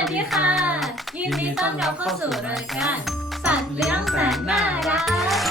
วัสดีค่ะ ยินดีต้อนรับเข้าสู่รายการ สัตว์เลี้ยงแสนน่ารัก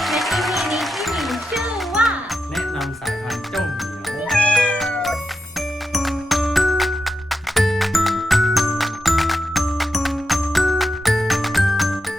ในที่นี้นี้ที่มีชื่อว่า แนะนำสายพันธุ์เจ้าเหมียว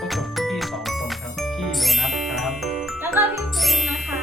พบกับพี่สองคนครับ พี่โดนัทครับ แล้วก็พี่ฟิล์มนะคะ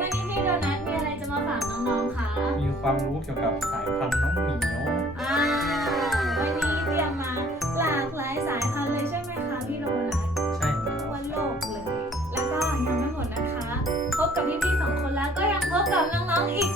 วันนี้พี่โดนัทมีอะไรจะมาฝากน้องๆคะ มีความรู้เกี่ยวกับสายพันธุ์น้องเหมี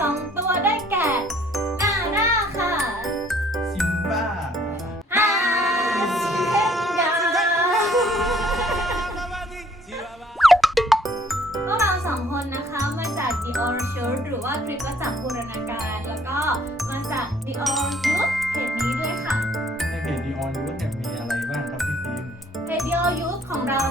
สองตัว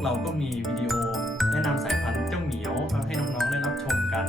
กเราก็มีวิดีโอ แนะนำสายพันธุ์เจ้าเหมียวมาให้น้องๆได้รับชมกัน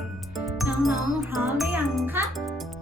น้องๆพร้อมหรือยังคะ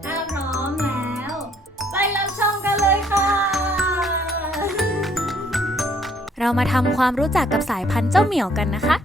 ถ้าพร้อมแล้ว ไปรับชมกันเลยค่ะ เรามาทำความรู้จักกับสายพันธุ์เจ้าเหมียวกันนะคะ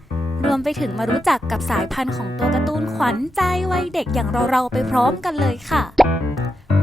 รวมไปถึงมารู้จักกับสายพันธุ์ของตัวการ์ตูนขวัญใจวัยเด็กอย่างเราๆไปพร้อมกันเลยค่ะ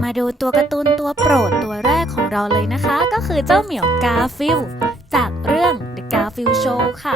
มาดูตัวการ์ตูนตัวโปรดตัวแรกของเราเลยนะคะ ก็คือเจ้าเหมียวกาฟิลจากเรื่อง The Garfield Show ค่ะ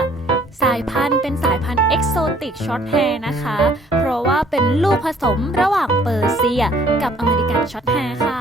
สายพันธุ์เป็นสายพันธุ์ Exotic Short Hair นะคะ เพราะว่าเป็นลูกผสมระหว่างเปอร์เซีย กับอเมริกันช็อตแฮร์ค่ะ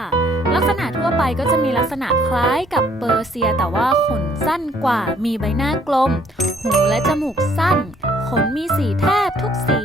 ลักษณะทั่วไปก็จะมีลักษณะคล้ายกับเปอร์เซีย แต่ว่าขนสั้นกว่า มีใบหน้ากลม หูและจมูกสั้น ขนมีสีแทบทุกสี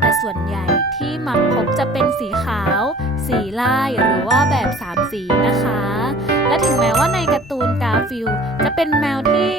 แต่ส่วนใหญ่ที่มักพบจะเป็นสีขาว สีลายหรือว่าแบบสามสีนะคะ และถึงแม้ว่าในการ์ตูนกาฟิลจะเป็นแมวที่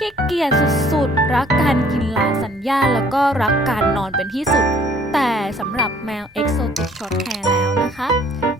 ขี้เกียจสุดๆ รักการกินลาสัญญาแล้วก็รักการนอนเป็นที่สุด แต่สำหรับแมว Exotic Short Hair แล้วนะคะ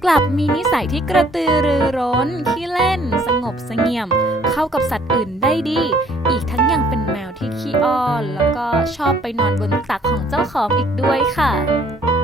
กลับมีนิสัยที่กระตือรือร้นขี้เล่น สงบเสงี่ยม เข้ากับสัตว์อื่นได้ดี อีกทั้งยังเป็นแมวที่ขี้อ้อน แล้วก็ชอบไปนอนบนตักของเจ้าของอีกด้วยค่ะ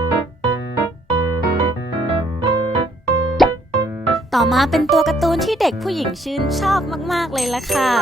ต่อมาเป็นตัวการ์ตูนที่เด็กผู้หญิงชื่นชอบมาก ๆ เลยละค่ะ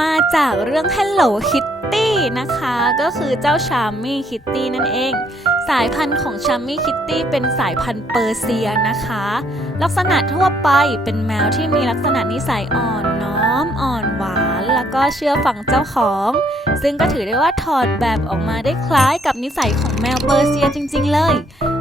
มาจากเรื่อง Hello Kitty นะคะ ก็คือเจ้าชา m มี่คิตตี้นั่นเอง สายพันธุ์ของชา m มี่คิตตี้เป็นสายพันธุ์เปอร์เซียนะคะ ลักษณะทั่วไปเป็นแมวที่มีลักษณะนิสัยอ่อนน้อมอ่อนหวาน แล้วก็เชื่อฟังเจ้าของ ซึ่งก็ถือได้ว่าถอดแบบออกมาได้คล้ายกับนิสัยของแมวเปอร์เซียจริง ๆ เลย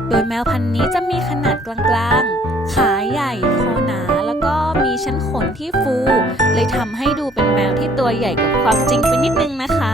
โดยแมวพันธุ์นี้จะมีขนาดกลางๆ ขาใหญ่คอหนาแล้วก็มีชั้นขนที่ฟู เลยทำให้ดูเป็นแมวที่ตัวใหญ่กว่าความจริงไปนิดนึงนะคะ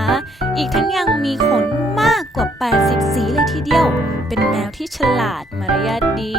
อีกทั้งยังมีขนมากกว่า 80 สีเลยทีเดียว เป็นแมวที่ฉลาดมารยาทดี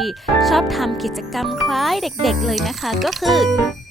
ชอบทำกิจกรรมคล้ายเด็กๆเลยนะคะ ก็คือ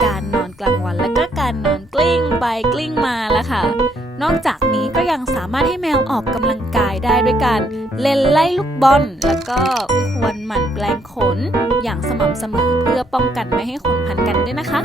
การนอนกลางวันและก็การนอนกลิ้งไปกลิ้งมาละค่ะ นอกจากนี้ ยังสามารถให้แมวออกกำลังกายได้ด้วยการเล่นไล่ลูกบอล แล้วก็ควรหมั่นแปลงขนอย่างสม่ำเสมอเพื่อป้องกันไม่ให้ขนพันกันด้วยนะคะ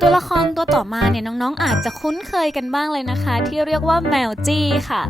ตัวละครตัวต่อมาเนี่ยน้องๆ อาจจะคุ้นเคยกันบ้างเลยนะคะ ที่เรียกว่าแมวจี้ค่ะ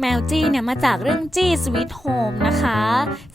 แมวจี้เนี่ยมาจากเรื่องจี้สวีทโฮมนะคะ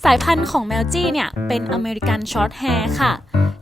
สายพันธุ์ของแมวจี้เนี่ยเป็นอเมริกันช็อตแฮร์ค่ะ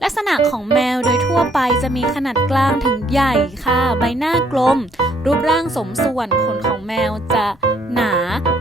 ลักษณะของแมวโดยทั่วไปจะมีขนาดกลางถึงใหญ่ค่ะ ใบหน้ากลม รูปร่างสมส่วนขนของแมวจะหนา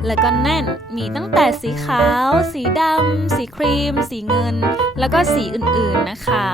และก็แน่น มีตั้งแต่สีขาว สีดำ สีครีม สีเงิน แล้วก็สีอื่นๆนะคะ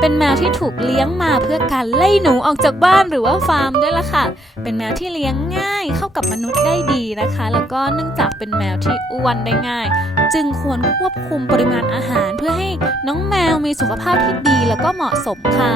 เป็นแมวที่ถูกเลี้ยงมาเพื่อการไล่หนูออกจากบ้านหรือว่าฟาร์มด้วยล่ะค่ะ เป็นแมวที่เลี้ยงง่ายเข้ากับมนุษย์ได้ดีนะคะแล้วก็เนื่องจากเป็นแมวที่อ้วนได้ง่าย จึงควรควบคุมปริมาณอาหารเพื่อให้น้องแมวมีสุขภาพที่ดีแล้วก็เหมาะสมค่ะ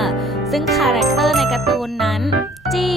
ซึ่งคาแรคเตอร์ในการ์ตูนนั้น จี้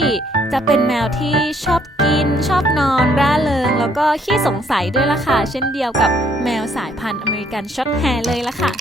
จะเป็นแมวที่ชอบกิน ชอบนอน ร่าเริง แล้วก็ขี้สงสัยด้วยล่ะค่ะ เช่นเดียวกับแมวสายพันธุ์อเมริกันช็อตแฮร์เลยล่ะค่ะ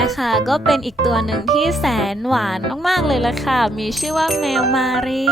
นะคะ ก็เป็นอีกตัวหนึ่งที่แสนหวานมากๆเลยละค่ะ มีชื่อว่าแมวมารี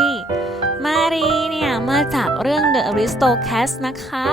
มารีเนี่ย มาจากเรื่อง The Aristocats นะคะ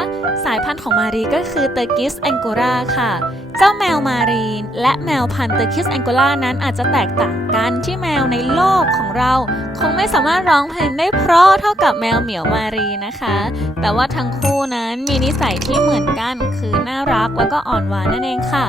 สายพันธุ์ของมารีก็คือ t u r k i s Angora ค่ะ เจ้าแมวมารีน และแมวพันธุ์ t u r k i s Angora นั้นอาจจะแตกต่างกันที่แมวในโลกของเรา คงไม่สามารถร้องเพลงได้เพราะเท่ากับแมวเหมียวมารีนะคะ แต่ว่าทั้งคู่นั้นมีนิสัยที่เหมือนกันคือน่ารักแล้วก็อ่อนหวานนั่นเองค่ะ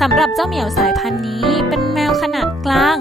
สำหรับเจ้าเหมียวสายพันธุ์นี้เป็น ขนาดกลาง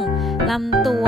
ลำตัว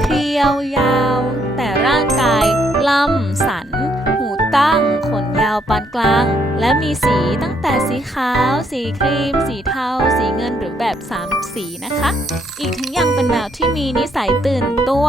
เพรียวยาว แต่ร่างกายล่ำสัน หูตั้ง ขนยาวปานกลาง และมีสีตั้งแต่สีขาว สีครีม สีเทา สีเงินหรือแบบ 3 สีนะคะ อีกทั้งยังเป็นแมวที่มีนิสัยตื่นตัว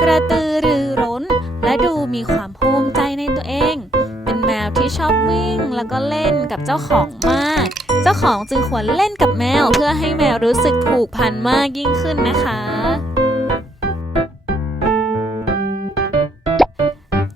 กระตือรือร้น และดูมีความภูมิใจในตัวเอง เป็นแมวที่ชอบวิ่งแล้วก็เล่นกับเจ้าของมาก เจ้าของจึงควรเล่นกับแมวเพื่อให้แมวรู้สึกผูกพันมากยิ่งขึ้นนะคะ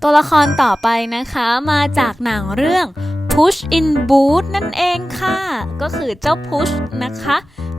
ตัวละครต่อไปนะคะมาจากหนังเรื่อง Push in Boot นั่นเองค่ะ ก็คือเจ้า Push นะคะ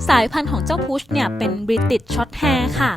สายพันธุ์ของเจ้า Push เนี่ยเป็น British Short Hair ค่ะ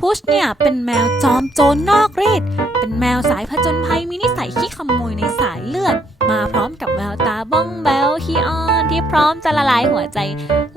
Push เนี่ยเป็นแมวจอมโจรนอกรีดเป็นแมวสายผจญภัยมีนิสัยขี้ขโมยในสายเลือด มาพร้อมกับแววตาบ้องแบวขี้อ้อนที่พร้อมจะละลายหัวใจ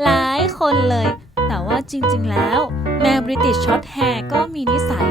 หลายคนเลย แต่ว่าจริงๆแล้ว แมว British Short Hair ก็มีนิสัย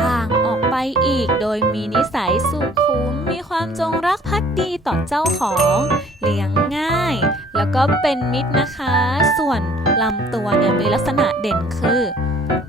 ต่างออกไปอีก โดยมีนิสัยสุขุมมีความจงรักภักดีต่อเจ้าของ เลี้ยงง่าย แล้วก็เป็นมิตรนะคะ ส่วนลำตัวเนี่ยมีลักษณะเด่นคือ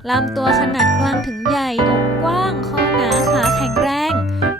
ลำตัวขนาดกลางถึงใหญ่อกกว้างข้อหนาขาแข็งแรง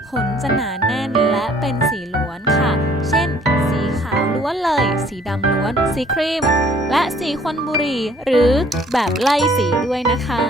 ขนจะหนาแน่นและเป็นสีล้วนค่ะ เช่น สีขาวล้วนเลย สีดำล้วน สีครีม และสีควันบุหรี่หรือแบบไล่สีด้วยนะคะ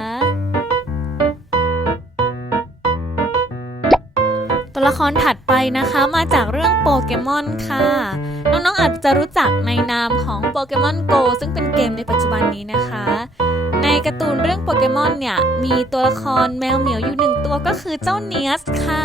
ตัวละครถัดไปนะคะมาจากเรื่องโปเกมอนค่ะ น้องๆอาจจะรู้จักในนามของโปเกมอนโกซึ่งเป็นเกมในปัจจุบันนี้นะคะ การ์ตูนเรื่องโปเกมอนเนี่ย มีตัวละครแมวเหมียวอยู่หนึ่งตัวก็คือเจ้าเนียสค่ะ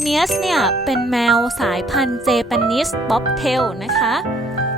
เนียสเนี่ย เป็นแมวสายพันธุ์เจแปนิสบ๊อบเทลนะคะ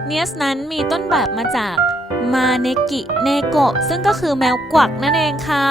เนียสนั้นมีต้นแบบมาจากมาเนกิเนโกะซึ่งก็คือแมวกวักนั่นเองค่ะ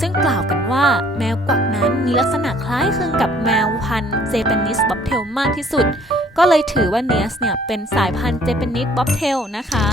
ซึ่งกล่าวกันว่าแมวกวักนั้นมีลักษณะคล้ายคลึงกับแมวพันธุ์เจแปนิสบ๊อบเทลมากที่สุด ก็เลยถือว่าเนสเนี่ยเป็นสายพันธุ์เจแปนิสบ๊อบเทลนะคะ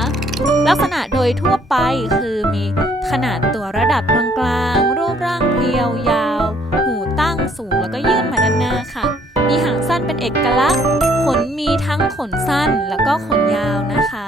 ลักษณะโดยทั่วไปคือมีขนาดตัวระดับกลางๆ รูปร่างเพรียวยาว หูตั้งสูงแล้วก็ยื่นมาด้านหน้าค่ะ มีหางสั้นเป็นเอกลักษณ์ ขนมีทั้งขนสั้นแล้วก็ขนยาวนะคะ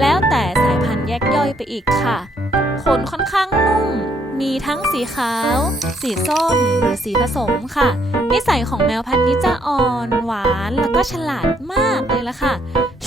แล้วแต่สายพันธุ์แยกย่อยไปอีกค่ะ ขนค่อนข้างนุ่ม มีทั้งสีขาว สีส้ม หรือสีผสมค่ะ นิสัยของแมวพันธุ์นี้จะอ่อน หวาน แล้วก็ฉลาดมากเลยล่ะค่ะ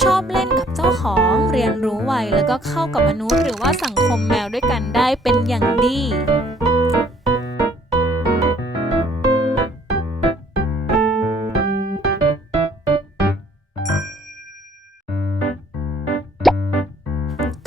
ชอบเล่นกับเจ้าของเรียนรู้ไวแล้วก็เข้ากับมนุษย์ หรือว่าสังคมแมวด้วยกันได้เป็นอย่างดี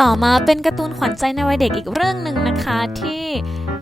ต่อมาเป็นการ์ตูนขวัญใจในวัยเด็กอีกเรื่องหนึ่งนะคะที่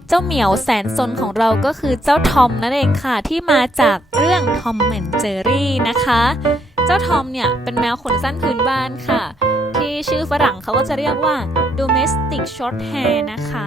เจ้าเหมียวแสนสนของเราก็คือเจ้าทอมนั่นเองค่ะ ที่มาจากเรื่องทอมแอนเจอรี่นะคะ เจ้าทอมเนี่ยเป็นแมวขนสั้นพื้นบ้านค่ะ ที่ชื่อฝรั่งเขาก็จะเรียกว่า domestic short hair นะคะ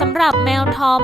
สำหรับแมวทอม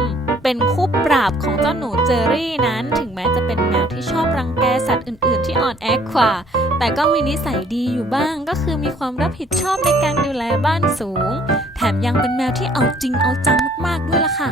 เป็นคู่ปราบของเจ้าหนูเจอรี่นั้น ถึงแม้จะเป็นแมวที่ชอบรังแกสัตว์อื่น ๆ ที่อ่อนแอกว่า แต่ก็มีนิสัยดีอยู่บ้าง ก็คือมีความรับผิดชอบในการดูแลบ้านสูง แถมยังเป็นแมวที่เอาจริงเอาจังมากๆด้วยล่ะค่ะ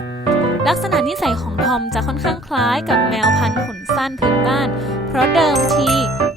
ลักษณะนิสัยของทอมจะค่อนข้างคล้ายกับแมวพันธุ์ขนสั้นพื้นบ้าน เพราะเดิมที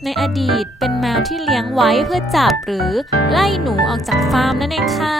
ในอดีตเป็นแมวที่เลี้ยงไว้เพื่อจับหรือไล่หนูออกจากฟาร์มนั่นเองค่ะ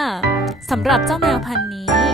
สำหรับเจ้าแมวพันธุ์นี้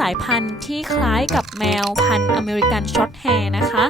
สายพันธุ์ที่คล้ายกับแมวพันธุ์อเมริกันช็อตแฮร์นะคะ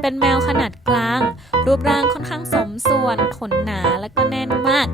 เป็นแมวขนาดกลาง รูปร่างค่อนข้างสมส่วนขนหนาและก็แน่นมาก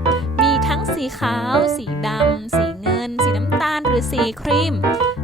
มีทั้งสีขาว สีดำ สีเงิน สีน้ำตาล หรือสีครีม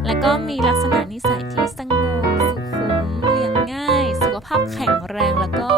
แล้วก็มีลักษณะนิสัยที่สงบสุขุมเลี้ยงง่าย สุขภาพแข็งแรงแล้วก็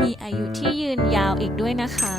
มีอายุที่ยืนยาวอีกด้วยนะคะ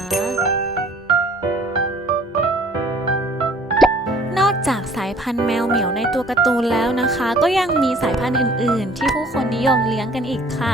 สายพันธุ์แมวเหมียวในตัวการ์ตูนแล้วนะคะ ก็ยังมีสายพันธุ์อื่น ๆ ที่ผู้คนนิยมเลี้ยงกันอีกค่ะ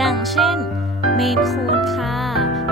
ดังเช่นเมนคูนค่ะ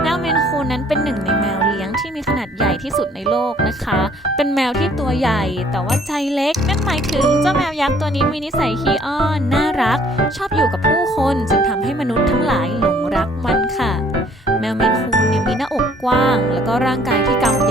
แมวเมนคูนนั้นเป็นหนึ่งในแมวเลี้ยงที่มีขนาดใหญ่ที่สุดในโลกนะคะ เป็นแมวที่ตัวใหญ่แต่ว่าใจเล็ก นั่นหมายถึงเจ้าแมวยักษ์ตัวนี้มีนิสัยขี้อ้อนน่ารัก ชอบอยู่กับผู้คนจึงทำให้มนุษย์ทั้งหลายหลงรักมันค่ะ แมวเมนคูนเนี่ยมีหน้าอกกว้าง แล้วก็ร่างกายที่กำ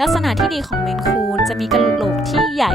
ลักษณะที่ดีของเมนคูนจะมีกระโหลกที่ใหญ่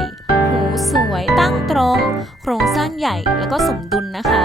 หูสวยตั้งตรง โครงสร้างใหญ่แล้วก็สมดุลนะคะ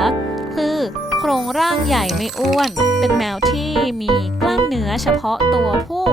คือโครงร่างใหญ่ไม่อ้วน เป็นแมวที่มีกล้ามเนื้อเฉพาะตัวผู้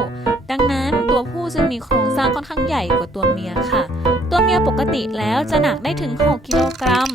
ดังนั้นตัวผู้จึงมีโครงสร้างค่อนข้างใหญ่กว่าตัวเมียค่ะ ตัวเมียปกติแล้วจะหนักได้ถึง 6 กิโลกรัม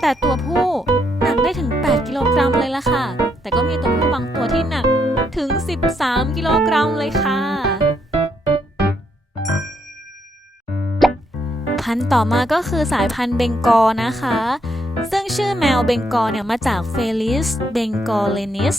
แต่ตัวผู้หนักได้ถึง 8 กิโลกรัมเลยล่ะค่ะ แต่ก็มีตัวผู้บางตัวที่หนักถึง 13 กิโลกรัมเลยค่ะ ต่อมาก็คือสายพันธุ์เบงกอลนะคะ ซึ่งชื่อแมวเบงกอลเนี่ยมาจาก Felis bengalensis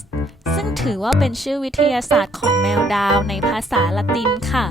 ซึ่งถือว่าเป็นชื่อวิทยาศาสตร์ของแมวดาวในภาษาละตินค่ะ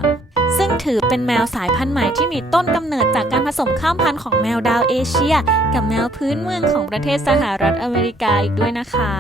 ซึ่งถือเป็นแมวสายพันธุ์ใหม่ที่มีต้นกำเนิดจากการผสมข้ามพันธุ์ของแมวดาวเอเชีย กับแมวพื้นเมืองของประเทศสหรัฐอเมริกาอีกด้วยนะคะ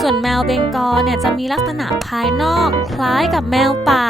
ส่วนแมวเบงกอลเนี่ยจะมีลักษณะภายนอก คล้ายกับแมวป่า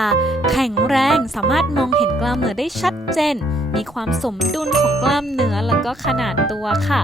แข็งแรงสามารถมองเห็นกล้ามเนื้อได้ชัดเจน มีความสมดุลของกล้ามเนื้อแล้วก็ขนาดตัวค่ะ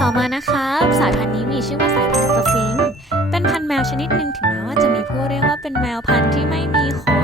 ต่อมานะคะสายพันธุ์นี้มีชื่อว่าสายพันธุ์สฟิงค์เป็นพันธุ์แมวชนิดหนึ่งถึงแม้ว่าจะมีผู้เรียกว่าเป็นแมวพันธุ์ที่ไม่มีขน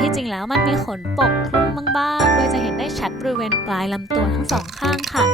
ที่จริงแล้วมันมีขนปกคลุมบ้างๆ โดยจะเห็นได้ชัดบริเวณปลายลำตัวทั้งสองข้างค่ะ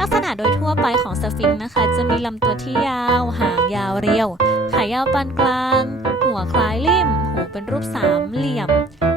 ลักษณะโดยทั่วไปของสฟิงค์นะคะ จะมีลำตัวที่ยาว หางยาวเรียว ขายาวปานกลาง หัวคล้ายลิ่ม หูเป็นรูปสามเหลี่ยม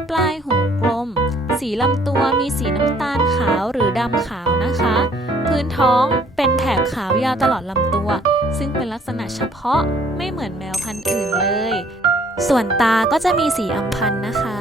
ปลายหูกลม สีลำตัวมีสีน้ำตาลขาวหรือดำขาวนะคะ พื้นท้องเป็นแถบขาวยาวตลอดลำตัว ซึ่งเป็นลักษณะเฉพาะไม่เหมือนแมวพันธุ์อื่นเลย ส่วนตาก็จะมีสีอัมพันธ์นะคะ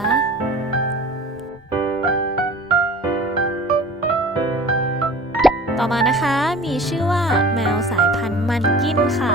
มานะคะ มีชื่อว่าแมวสายพันธุ์มันกินค่ะ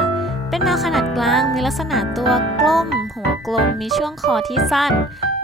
เป็นแมวขนาดกลางมีลักษณะตัวกลม หัวกลมมีช่วงคอที่สั้น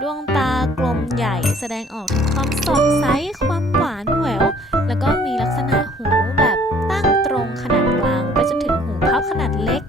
ดวงตากลมใหญ่แสดงออกถึงความสดใสความหวานแหวว แล้วก็มีลักษณะหูแบบตั้งตรงขนาดกลาง ไปจนถึงหูพับขนาดเล็ก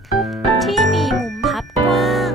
ที่มีมุมพับกว้าง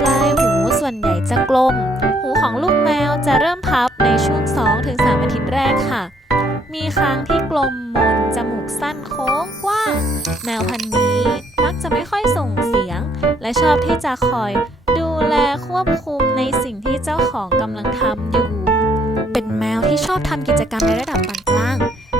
ปลายหูส่วนใหญ่จะกลม หูของลูกแมวจะเริ่มพับในช่วง 2-3 อาทิตย์แรกค่ะ มีคางที่กลมมนจมูกสั้นโค้งกว้างแมวพันธุ์นี้มักจะไม่ค่อยส่งเสียง และชอบที่จะคอยดูแลควบคุมในสิ่งที่เจ้าของกำลังทำอยู่ เป็นแมวที่ชอบทำกิจกรรมในระดับปานกลาง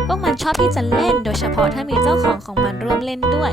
พวกมันชอบที่จะเล่นโดยเฉพาะถ้ามีเจ้าของของมันร่วมเล่นด้วย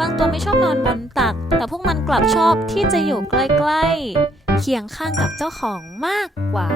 บางตัวไม่ชอบนอนบนตัก แต่พวกมันกลับชอบที่จะอยู่ใกล้ๆเคียงข้างกับเจ้าของมากกว่า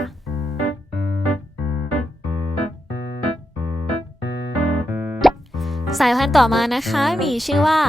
สายพันธุ์ต่อมานะคะ มีชื่อว่า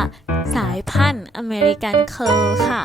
สายพันธุ์อเมริกันเคิร์ลค่ะ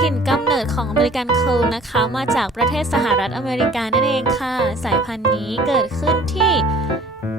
ถิ่นกำเนิดของอเมริกันเคิร์ลนะคะ มาจากประเทศสหรัฐอเมริกานั่นเองค่ะ สายพันธุ์นี้เกิดขึ้นที่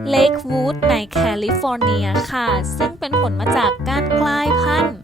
เลควูดในแคลิฟอร์เนียค่ะ ซึ่งเป็นผลมาจากการกลายพันธุ์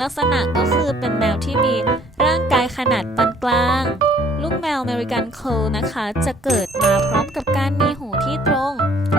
ลักษณะก็คือเป็นแมวที่มีร่างกายขนาดปานกลาง ลูกแมวอเมริกันเคิร์ลนะคะ จะเกิดมาพร้อมกับการมีหูที่ตรง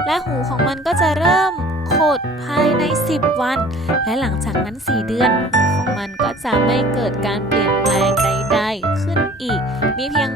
และหูของมันก็จะเริ่ม ขดภายใน 10 วัน และหลังจากนั้น 4 เดือนหูของมันก็จะไม่เกิดการเปลี่ยนแปลงใดๆขึ้นอีก มีเพียง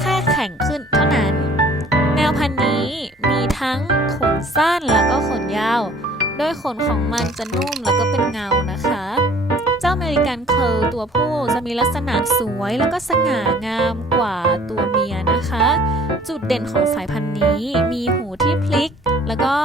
แค่แข็งขึ้นเท่านั้น แมวพันธุ์นี้มีทั้งขนสั้นแล้วก็ขนยาว โดยขนของมันจะนุ่มแล้วก็เป็นเงานะคะ เจ้าอเมริกันเคิร์ตัวผู้จะมีลักษณะสวยแล้วก็สง่างามกว่าตัวเมียนะคะ จุดเด่นของสายพันธุ์นี้มีหูที่พลิก แล้วก็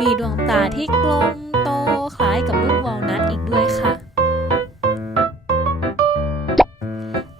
มีดวงตาที่กลมโตคล้ายกับลูกวอลนัทอีกด้วยค่ะ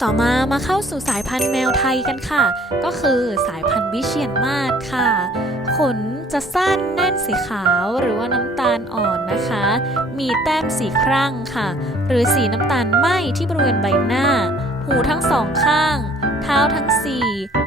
ต่อมามาเข้าสู่สายพันธุ์แมวไทยกันค่ะ ก็คือสายพันธุ์วิเชียนมาศค่ะ ขนจะสั้นแน่นสีขาวหรือว่าน้ำตาลอ่อนนะคะ มีแต้มสีครั่งค่ะ หรือสีน้ำตาลไหมที่บริเวณใบหน้า หูทั้งสองข้าง เท้าทั้งสี่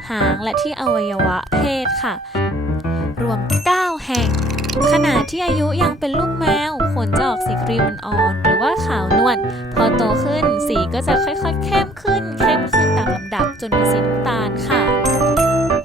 หางและที่อวัยวะเพศค่ะ รวม 9 แห่ง ขณะที่อายุยังเป็นลูกแมวขนจะออกสีครีมอ่อนหรือว่าขาวนวลพอโตขึ้นสีก็จะค่อยๆเข้มขึ้น เข้มขึ้นตามลำดับจนเป็นสีน้ำตาลค่ะ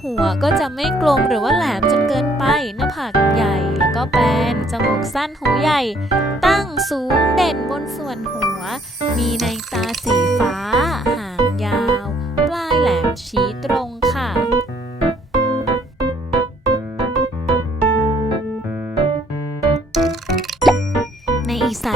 หัวก็จะไม่กลมหรือว่าแหลมจนเกินไปหน้าผากใหญ่แล้วก็ก็แบนจมูกสั้นหูใหญ่ ตั้งสูงเด่นบนส่วนหัว มีในตาสีฟ้า หางยาว ปลายแหลมชี้ตรงค่ะ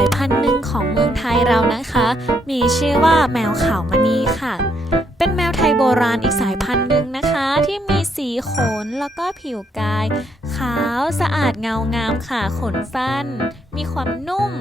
ายพันธุ์หนึ่งของเมืองไทยเรานะคะ มีชื่อว่าแมวขาวมณีค่ะ เป็นแมวไทยโบราณอีกสายพันธุ์หนึ่งนะคะ สีขนแล้วก็ผิวกาย ขาวสะอาดเงางามค่ะขนสั้น มีความนุ่ม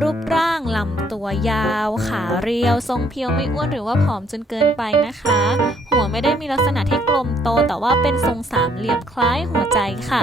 รูปร่างลำตัวยาว ขาเรียว ทรงเพียวไม่อ้วนหรือว่าผอมจนเกินไปนะคะ หัวไม่ได้มีลักษณะที่กลมโต แต่ว่าเป็นทรงสามเหลี่ยมคล้ายหัวใจค่ะ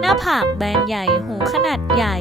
หน้าผากแบนใหญ่หูขนาดใหญ่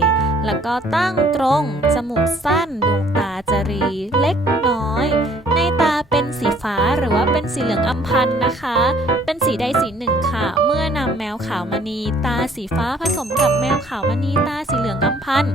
แล้วก็ตั้งตรง จมูกสั้นดวงตาจรีเล็กน้อย ในตา เป็นสีฟ้าหรือว่าเป็นสีเหลืองอำพันธ์นะคะ เป็นสีใดสีหนึ่งค่ะ เมื่อนำแมวขาวมณีตาสีฟ้าผสมกับแมวขาวมณีตาสีเหลืองอำพันธ์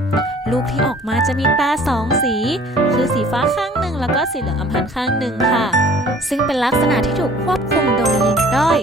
ลูกที่ออกมาจะมีตาสองสี คือสีฟ้าข้างหนึ่งแล้วก็สีเหลืองอำพันธ์ข้างหนึ่งค่ะ ซึ่งเป็นลักษณะที่ถูกควบคุมโดยยีนด้อย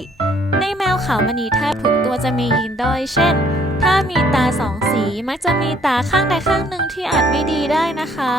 ในแมวขาวมณีแทบทุกตัวจะมียีนด้อย เช่น ถ้ามีตาสองสีมักจะมีตาข้างใดข้างหนึ่งที่อาจไม่ดีได้นะคะ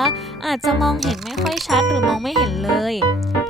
อาจจะมองเห็นไม่ค่อยชัดหรือมองไม่เห็นเลย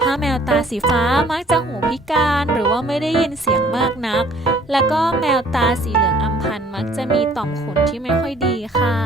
ถ้าแมวตาสีฟ้ามักจะหูพิการหรือว่าไม่ได้ยินเสียงมากนัก แล้วก็แมวตาสีเหลืองอำพันมักจะมีต่อมขนที่ไม่ค่อยดีค่ะ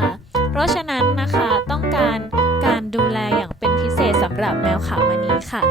เพราะฉะนั้นนะคะต้องการการดูแลอย่างเป็นพิเศษสำหรับแมวขาวมณีค่ะ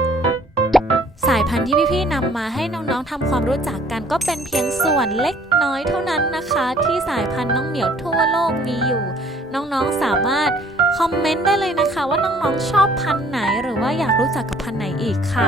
สายพันธุ์ที่พี่ๆนำมาให้น้องๆทำความรู้จักกันก็เป็นเพียงส่วนเล็กน้อยเท่านั้นนะคะ ที่สายพันธุ์น้องเหมียวทั่วโลกมีอยู่ น้องๆสามารถคอมเมนต์ได้เลยนะคะ ว่าน้องๆชอบพันธุ์ไหนหรือว่าอยากรู้จักกับพันธุ์ไหนอีกค่ะ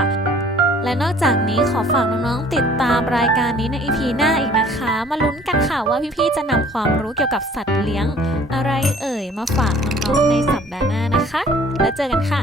และนอกจากนี้ขอฝากน้องๆติดตามรายการนี้ใน EP หน้าอีกนะคะ มาลุ้นกันค่ะว่าพี่ๆจะนำความรู้เกี่ยวกับสัตว์เลี้ยง อะไรเอ่ยมาฝากน้องๆในสัปดาห์หน้านะคะ แล้วเจอกันค่ะ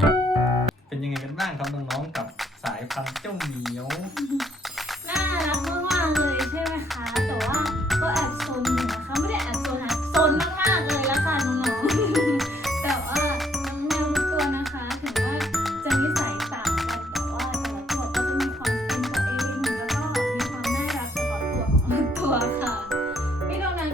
เป็นยังไงกันบ้างครับน้องๆกับ สายพันธุ์เจ้าเหมียว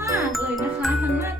มากๆเลยนะคะ ทั้งหน้า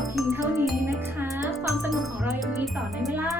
ดเพียงเท่านี้นะคะ ความสนุกของเรายังมีต่อในเวลา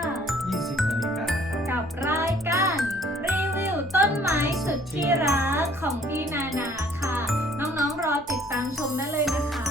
20นาฬิกาครับ กับรายการรีวิวต้นไม้สุดที่รักของพี่นานาค่ะ น้องๆรอติดตามชมได้เลยนะคะ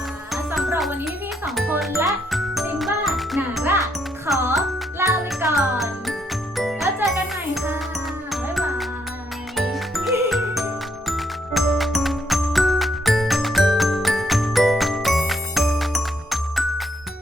สำหรับวันนี้พี่ๆสองคนและ